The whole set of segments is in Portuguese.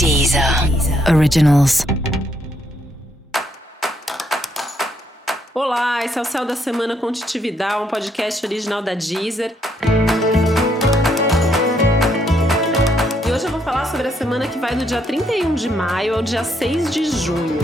Deezer Originals. Olá, esse é o Céu da Semana com Titividade, um podcast original da Deezer. E hoje eu vou falar sobre a semana que vai do dia 31 de maio ao dia 6 de junho.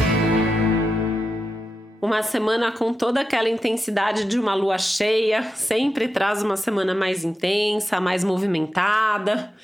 Uma semana com toda aquela intensidade de uma lua cheia, sempre traz uma semana mais intensa, mais movimentada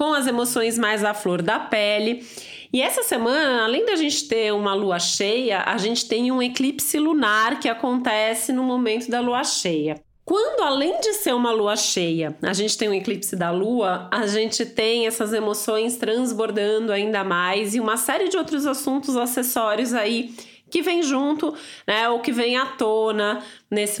com as emoções mais à flor da pele. E essa semana, além da gente ter uma lua cheia, a gente tem um eclipse lunar que acontece no momento da lua cheia. Quando, além de ser uma lua cheia, a gente tem um eclipse da lua, a gente tem essas emoções transbordando ainda mais e uma série de outros assuntos acessórios aí que vem junto, né, ou que vem à tona nesse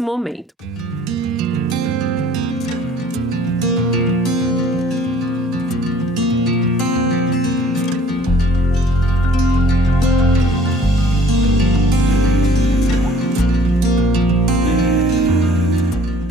momento.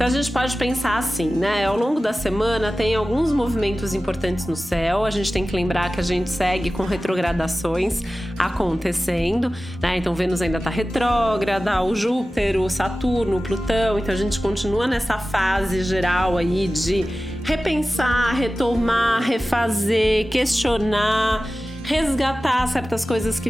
A gente pode pensar assim, né? Ao longo da semana tem alguns movimentos importantes no céu. A gente tem que lembrar que a gente segue com retrogradações acontecendo, né? Então Vênus ainda está retrógrada, o Júpiter, o Saturno, o Plutão. Então a gente continua nessa fase geral aí de repensar, retomar, refazer, questionar resgatar certas coisas que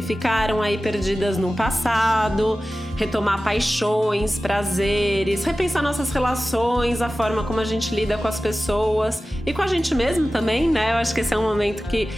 ficaram aí perdidas no passado, retomar paixões, prazeres, repensar nossas relações, a forma como a gente lida com as pessoas e com a gente mesmo também, né? Eu acho que esse é um momento que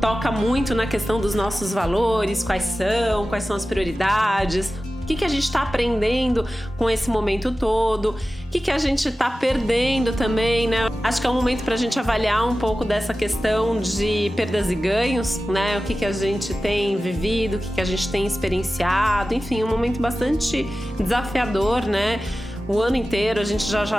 toca muito na questão dos nossos valores, quais são, quais são as prioridades, o que, que a gente está aprendendo com esse momento todo? O que, que a gente está perdendo também, né? Acho que é um momento para a gente avaliar um pouco dessa questão de perdas e ganhos, né? O que, que a gente tem vivido, o que, que a gente tem experienciado, enfim, um momento bastante desafiador, né? O ano inteiro, a gente já já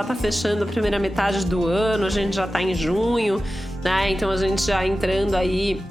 está fechando a primeira metade do ano, a gente já está em junho, né? Então a gente já entrando aí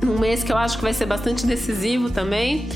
num mês que eu acho que vai ser bastante decisivo também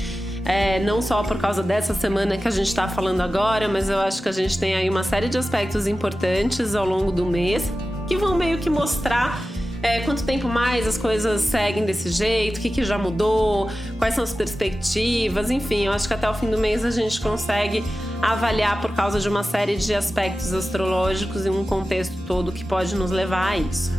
é, não só por causa dessa semana que a gente está falando agora, mas eu acho que a gente tem aí uma série de aspectos importantes ao longo do mês que vão meio que mostrar é, quanto tempo mais as coisas seguem desse jeito, o que, que já mudou, quais são as perspectivas, enfim, eu acho que até o fim do mês a gente consegue avaliar por causa de uma série de aspectos astrológicos e um contexto todo que pode nos levar a isso.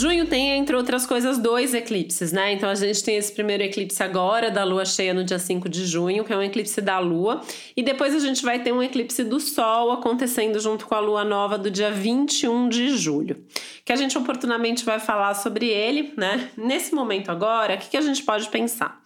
Junho tem, entre outras coisas, dois eclipses, né? Então a gente tem esse primeiro eclipse agora da lua cheia no dia 5 de junho, que é um eclipse da lua, e depois a gente vai ter um eclipse do sol acontecendo junto com a lua nova do dia 21 de julho, que a gente oportunamente vai falar sobre ele, né? Nesse momento agora, o que, que a gente pode pensar?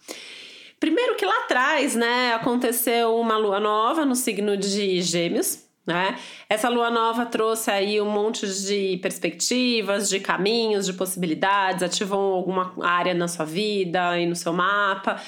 Primeiro que lá atrás, né, aconteceu uma lua nova no signo de Gêmeos, né? Essa lua nova trouxe aí um monte de perspectivas, de caminhos, de possibilidades, ativou alguma área na sua vida e no seu mapa.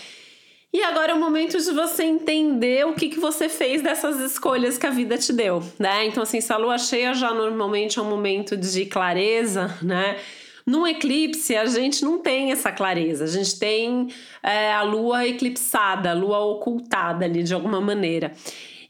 E agora é o momento de você entender o que, que você fez dessas escolhas que a vida te deu, né? Então, assim, a lua cheia já normalmente é um momento de clareza, né? Num eclipse, a gente não tem essa clareza, a gente tem é, a lua eclipsada, a lua ocultada ali de alguma maneira.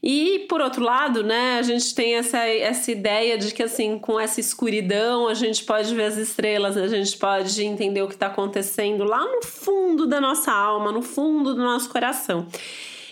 E por outro lado, né, a gente tem essa, essa ideia de que assim, com essa escuridão, a gente pode ver as estrelas, a gente pode entender o que está acontecendo lá no fundo da nossa alma, no fundo do nosso coração.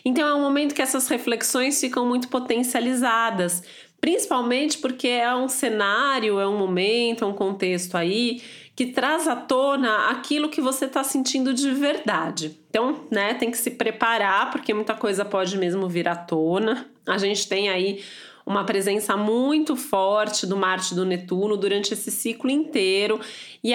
Então é um momento que essas reflexões ficam muito potencializadas, principalmente porque é um cenário, é um momento, é um contexto aí que traz à tona aquilo que você está sentindo de verdade. Então, né, tem que se preparar, porque muita coisa pode mesmo vir à tona. A gente tem aí uma presença muito forte do Marte e do Netuno durante esse ciclo inteiro. E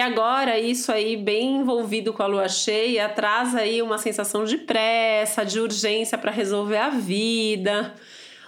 agora isso aí bem envolvido com a lua cheia traz aí uma sensação de pressa, de urgência para resolver a vida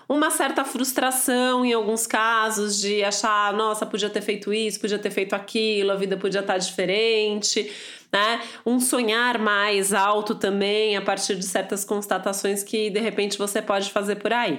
uma certa frustração em alguns casos de achar, nossa, podia ter feito isso, podia ter feito aquilo, a vida podia estar diferente, né? Um sonhar mais alto também a partir de certas constatações que de repente você pode fazer por aí.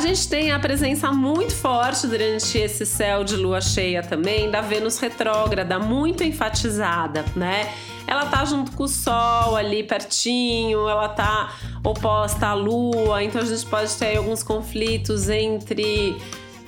Gente tem a presença muito forte durante esse céu de lua cheia também da Vênus retrógrada, muito enfatizada, né? Ela tá junto com o Sol ali pertinho, ela tá oposta à Lua, então a gente pode ter alguns conflitos entre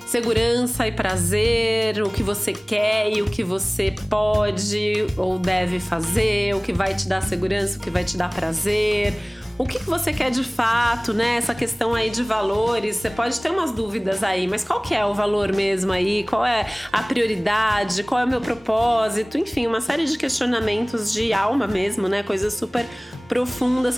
segurança e prazer, o que você quer e o que você pode ou deve fazer, o que vai te dar segurança, o que vai te dar prazer o que, você quer de fato, né? Essa questão aí de valores, você pode ter umas dúvidas aí, mas qual que é o valor mesmo aí? Qual é a prioridade? Qual é o meu propósito? Enfim, uma série de questionamentos de alma mesmo, né? Coisas super profundas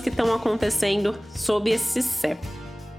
que estão acontecendo sob esse céu.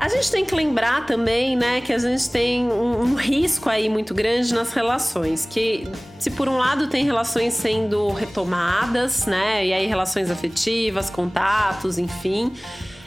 A gente tem que lembrar também, né, que a gente tem um, um, risco aí muito grande nas relações, que se por um lado tem relações sendo retomadas, né, e aí relações afetivas, contatos, enfim,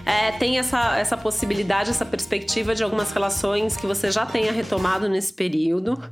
é, tem essa, essa possibilidade, essa perspectiva de algumas relações que você já tenha retomado nesse período.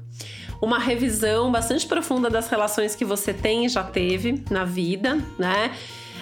Uma revisão bastante profunda das relações que você tem e já teve na vida, né?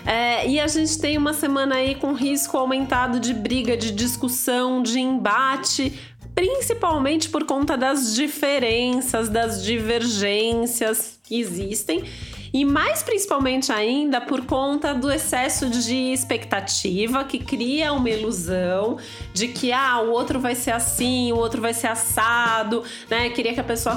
É, e a gente tem uma semana aí com risco aumentado de briga, de discussão, de embate, principalmente por conta das diferenças, das divergências que existem e mais principalmente ainda por conta do excesso de expectativa que cria uma ilusão de que ah, o outro vai ser assim, o outro vai ser assado, né? Queria que a pessoa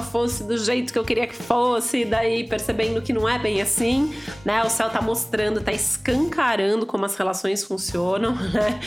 fosse do jeito que eu queria que fosse, e daí percebendo que não é bem assim, né? O céu tá mostrando, tá escancarando como as relações funcionam, né?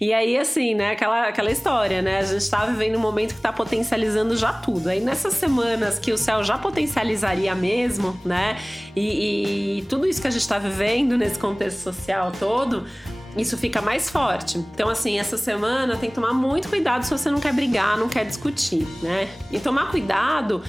E aí assim, né, aquela aquela história, né? A gente tá vivendo um momento que tá potencializando já tudo. Aí nessas semanas que o céu já potencializaria mesmo, né? E, e tudo isso que a gente está vivendo nesse contexto social todo, isso fica mais forte. Então, assim, essa semana tem que tomar muito cuidado se você não quer brigar, não quer discutir, né? E tomar cuidado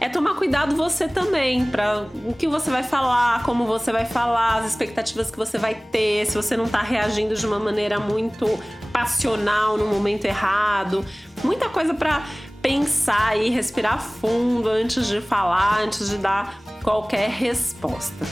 é tomar cuidado você também para o que você vai falar, como você vai falar, as expectativas que você vai ter, se você não tá reagindo de uma maneira muito passional no momento errado. Muita coisa para pensar e respirar fundo antes de falar, antes de dar qualquer resposta.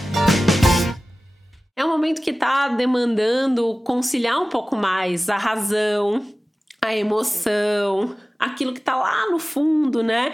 É um momento que está demandando conciliar um pouco mais a razão, a emoção, aquilo que está lá no fundo, né?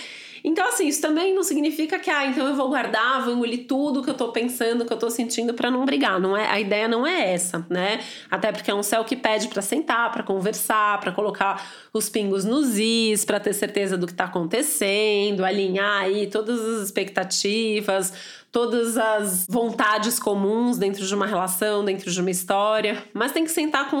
Então, assim, isso também não significa que, ah, então eu vou guardar, vou engolir tudo que eu tô pensando, que eu tô sentindo para não brigar. Não é, a ideia não é essa, né? Até porque é um céu que pede para sentar, para conversar, para colocar os pingos nos is, para ter certeza do que tá acontecendo, alinhar aí todas as expectativas, todas as vontades comuns dentro de uma relação, dentro de uma história, mas tem que sentar com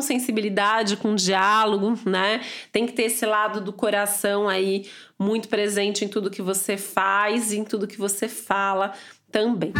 sensibilidade, com diálogo, né? Tem que ter esse lado do coração aí muito presente em tudo que você faz e em tudo que você fala também.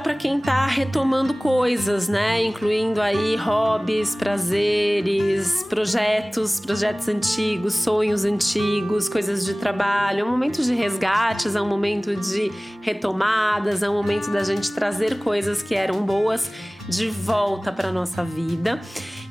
Para quem tá retomando coisas, né? Incluindo aí hobbies, prazeres, projetos, projetos antigos, sonhos antigos, coisas de trabalho. É um momento de resgates, é um momento de retomadas, é um momento da gente trazer coisas que eram boas de volta para nossa vida.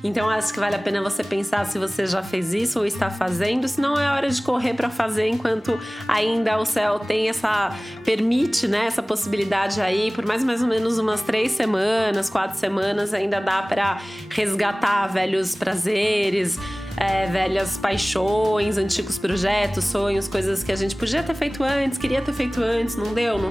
Então acho que vale a pena você pensar se você já fez isso ou está fazendo, se não é hora de correr para fazer enquanto ainda o céu tem essa permite, né, essa possibilidade aí por mais mais ou menos umas três semanas, quatro semanas ainda dá para resgatar velhos prazeres, é, velhas paixões, antigos projetos, sonhos, coisas que a gente podia ter feito antes, queria ter feito antes, não deu, não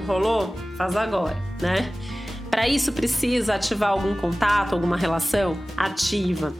rolou, faz agora, né? Para isso precisa ativar algum contato, alguma relação? Ativa.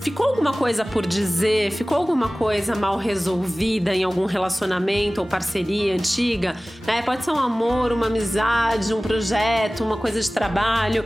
Ficou alguma coisa por dizer? Ficou alguma coisa mal resolvida em algum relacionamento ou parceria antiga? Né? Pode ser um amor, uma amizade, um projeto, uma coisa de trabalho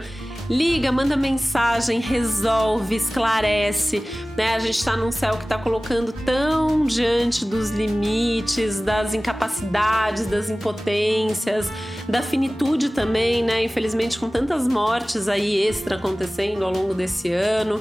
liga, manda mensagem, resolve, esclarece. Né? A gente está num céu que está colocando tão diante dos limites, das incapacidades, das impotências, da finitude também, né? Infelizmente, com tantas mortes aí extra acontecendo ao longo desse ano.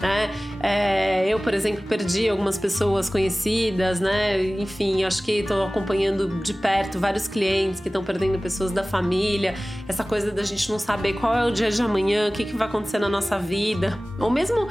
Né? É, eu, por exemplo, perdi algumas pessoas conhecidas, né? Enfim, acho que estou acompanhando de perto vários clientes que estão perdendo pessoas da família. Essa coisa da gente não saber qual é o dia de amanhã, o que, que vai acontecer na nossa vida. Ou mesmo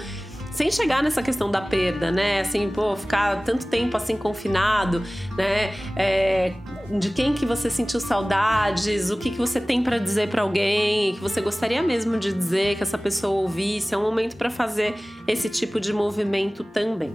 sem chegar nessa questão da perda, né? Assim, pô, ficar tanto tempo assim confinado, né? É, de quem que você sentiu saudades, o que, que você tem para dizer para alguém, que você gostaria mesmo de dizer, que essa pessoa ouvisse. É um momento para fazer esse tipo de movimento também.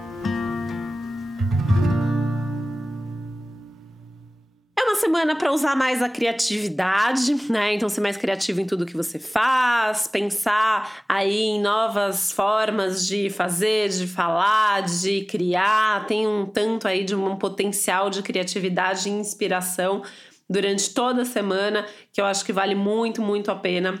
Semana para usar mais a criatividade, né? Então ser mais criativo em tudo que você faz, pensar aí em novas formas de fazer, de falar, de criar. Tem um tanto aí de um potencial de criatividade e inspiração durante toda a semana que eu acho que vale muito, muito a pena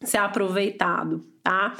ser aproveitado, tá?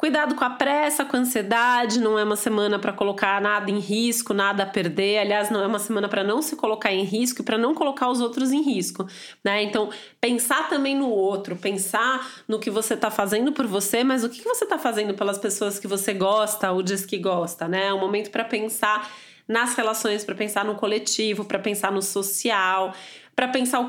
Cuidado com a pressa, com a ansiedade, não é uma semana para colocar nada em risco, nada a perder. Aliás, não é uma semana para não se colocar em risco e para não colocar os outros em risco, né? Então, pensar também no outro, pensar no que você está fazendo por você, mas o que você está fazendo pelas pessoas que você gosta ou diz que gosta, né? É um momento para pensar nas relações, para pensar no coletivo, para pensar no social, para pensar o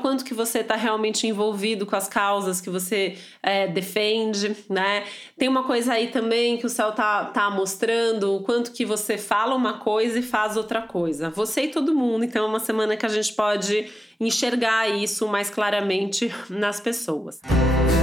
quanto que você está realmente envolvido com as causas que você é, defende, né? Tem uma coisa aí também que o céu tá, tá mostrando, o quanto que você fala uma coisa e faz outra coisa. Você e todo mundo, então é uma semana que a gente pode enxergar isso mais claramente nas pessoas. Música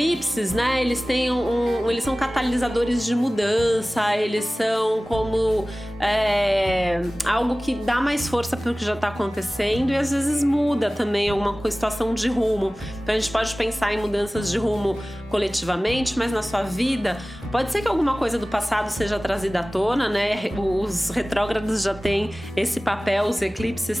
eclipses, né? Eles têm um, um, eles são catalisadores de mudança, eles são como é, algo que dá mais força para o que já está acontecendo e às vezes muda também alguma situação de rumo. Então a gente pode pensar em mudanças de rumo coletivamente, mas na sua vida pode ser que alguma coisa do passado seja trazida à tona, né? Os retrógrados já têm esse papel, os eclipses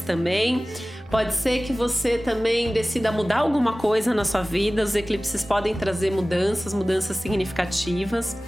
também. Pode ser que você também decida mudar alguma coisa na sua vida. Os eclipses podem trazer mudanças, mudanças significativas.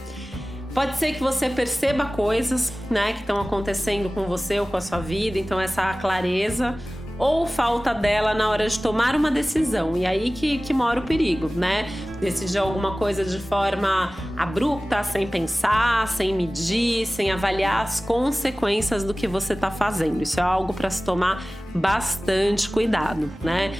Pode ser que você perceba coisas, né, que estão acontecendo com você ou com a sua vida, então essa clareza ou falta dela na hora de tomar uma decisão. E aí que, que mora o perigo, né? Decidir alguma coisa de forma abrupta, sem pensar, sem medir, sem avaliar as consequências do que você está fazendo. Isso é algo para se tomar bastante cuidado, né?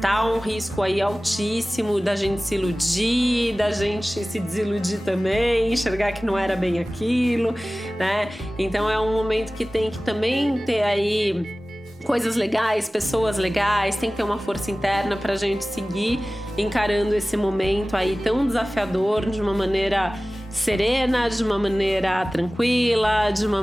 tá um risco aí altíssimo da gente se iludir, da gente se desiludir também, enxergar que não era bem aquilo, né? Então é um momento que tem que também ter aí coisas legais, pessoas legais, tem que ter uma força interna para a gente seguir encarando esse momento aí tão desafiador de uma maneira serena, de uma maneira tranquila, de uma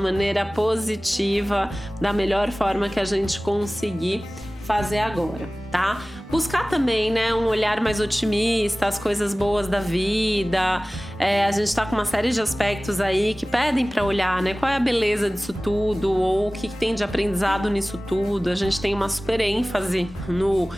maneira positiva, da melhor forma que a gente conseguir fazer agora, tá? Buscar também, né, um olhar mais otimista, as coisas boas da vida. É, a gente tá com uma série de aspectos aí que pedem para olhar, né? Qual é a beleza disso tudo ou o que tem de aprendizado nisso tudo. A gente tem uma super ênfase no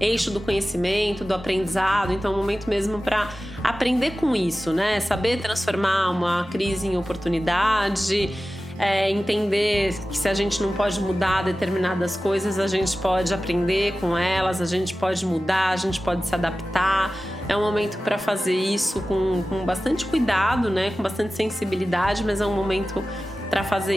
eixo do conhecimento, do aprendizado. Então, é um momento mesmo para aprender com isso, né? Saber transformar uma crise em oportunidade é, entender que se a gente não pode mudar determinadas coisas, a gente pode aprender com elas, a gente pode mudar, a gente pode se adaptar. É um momento para fazer isso com, com bastante cuidado, né? Com bastante sensibilidade, mas é um momento para fazer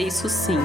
isso sim.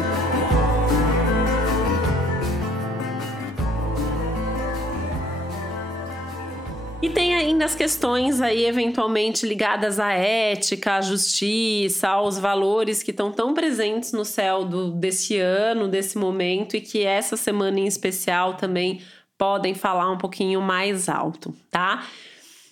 E tem ainda as questões aí eventualmente ligadas à ética, à justiça, aos valores que estão tão presentes no céu do, desse ano, desse momento e que essa semana em especial também podem falar um pouquinho mais alto, tá?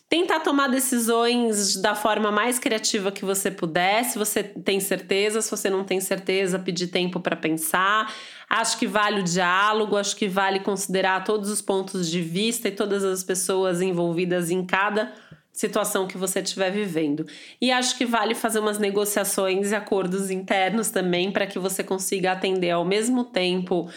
Tentar tomar decisões da forma mais criativa que você puder. Se você tem certeza, se você não tem certeza, pedir tempo para pensar. Acho que vale o diálogo, acho que vale considerar todos os pontos de vista e todas as pessoas envolvidas em cada situação que você estiver vivendo. E acho que vale fazer umas negociações e acordos internos também para que você consiga atender ao mesmo tempo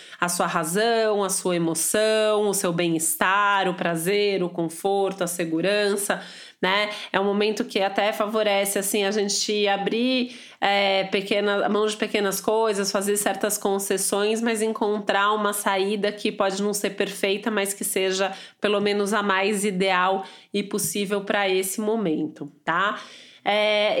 a sua razão, a sua emoção, o seu bem-estar, o prazer, o conforto, a segurança né? É um momento que até favorece assim a gente abrir é, pequena, mão de pequenas coisas, fazer certas concessões, mas encontrar uma saída que pode não ser perfeita, mas que seja pelo menos a mais ideal e possível para esse momento, tá? É,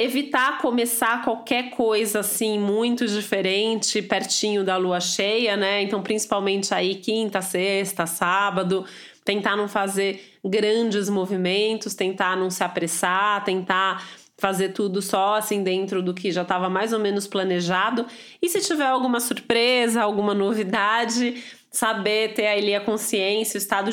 evitar começar qualquer coisa assim muito diferente pertinho da lua cheia, né? Então, principalmente aí quinta, sexta, sábado, tentar não fazer grandes movimentos, tentar não se apressar, tentar fazer tudo só assim dentro do que já estava mais ou menos planejado. E se tiver alguma surpresa, alguma novidade, saber ter ali a consciência, o estado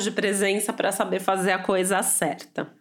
de presença para saber fazer a coisa certa.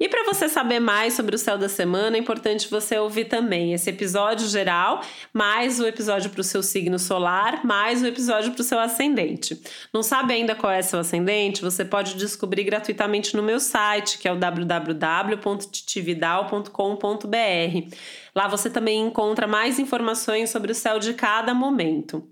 E para você saber mais sobre o céu da semana, é importante você ouvir também esse episódio geral, mais o episódio para o seu signo solar, mais o episódio para o seu ascendente. Não sabe ainda qual é seu ascendente? Você pode descobrir gratuitamente no meu site, que é o www.titividal.com.br. Lá você também encontra mais informações sobre o céu de cada momento.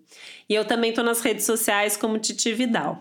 E eu também estou nas redes sociais como Titi Vidal.